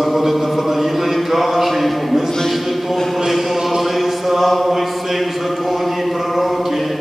знаходить Нафанаїла і каже йому, ми знайшли того, про якого писав Мойсей в законі і пророки,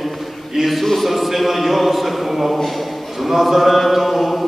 Ісуса, сина Йосифового, з Назарету.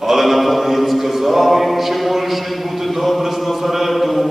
Але Нафанаїл сказав йому, що може щось бути добре з Назарету.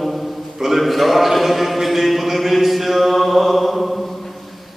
Пилип каже, «Ну, піди і подивися.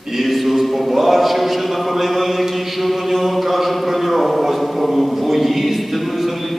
Ісус, побачивши Нафанаїла, який йшов до нього, каже про нього, Господь, воїстину землі.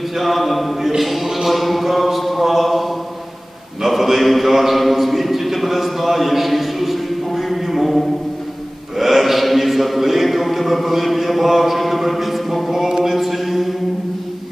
Нафалеїн каже, «Ну, звідки ти мене знаєш? Ісус відповів йому. Перший мій закликав тебе, Пилип, я бачу тебе під смоковницею.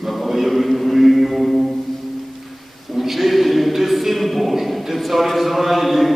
Нафалеїн відповів йому. Учителю, ти син Божий, ти цар Ізраїлів.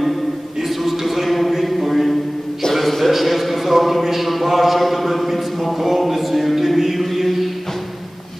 Ісус сказав йому відповідь. Через те, що я сказав тобі, що бачив тебе під смоковницею, ти віруєш.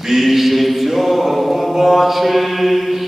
Більше цього побачиш.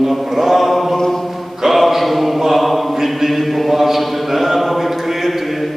На правду кажу вам, віднині побачите небо відкрите,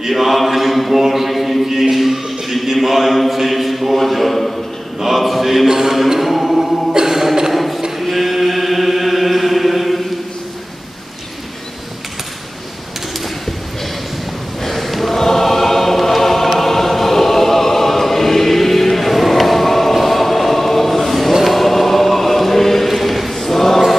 і ангелів Божих, які піднімаються і сходять над сином.